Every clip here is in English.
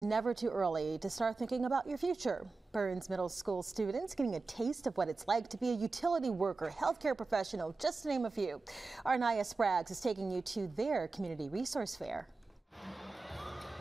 Never too early to start thinking about your future. Burns Middle School students getting a taste of what it's like to be a utility worker, healthcare professional, just to name a few. Arnaya Spraggs is taking you to their community resource fair.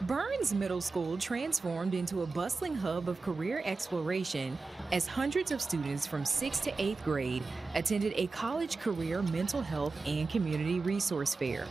Burns Middle School transformed into a bustling hub of career exploration as hundreds of students from 6th to 8th grade attended a college career mental health and community resource fair.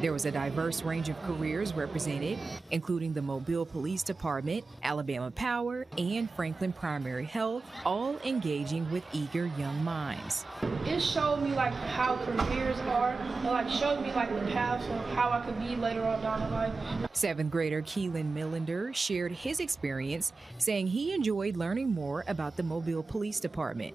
There was a diverse range of careers represented, including the Mobile Police Department, Alabama Power, and Franklin Primary Health, all engaging with eager young minds. It showed me like how careers are, and like showed me like the paths of how I could be later on down the line. Seventh grade Grader Keelan Millender shared his experience, saying he enjoyed learning more about the Mobile Police Department.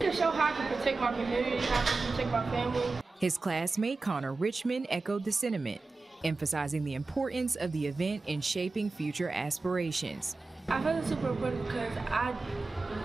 To show how I can protect my community, how I can protect my family. His classmate Connor Richmond echoed the sentiment, emphasizing the importance of the event in shaping future aspirations. I feel it's super important because I'm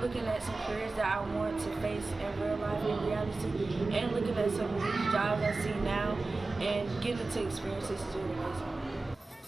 looking at some careers that I want to face in real life, in reality, and looking at some jobs I see now and getting to experience this amazing.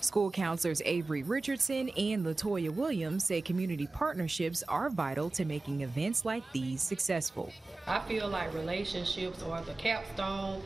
School counselors Avery Richardson and Latoya Williams say community partnerships are vital to making events like these successful. I feel like relationships are the capstone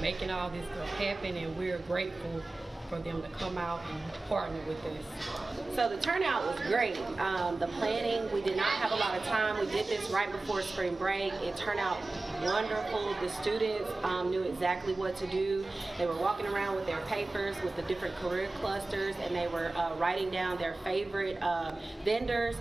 making all this stuff happen, and we're grateful for them to come out and partner with us. So the turnout was great. Um, the planning, we did not have a lot of time. We did this right before spring break. It turned out wonderful. The students um, knew exactly what to do. They were walking around with their papers with the different career clusters and they were uh, writing down their favorite uh, vendors.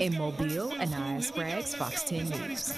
In Mobile, Anaya Spraggs, Fox 10 News.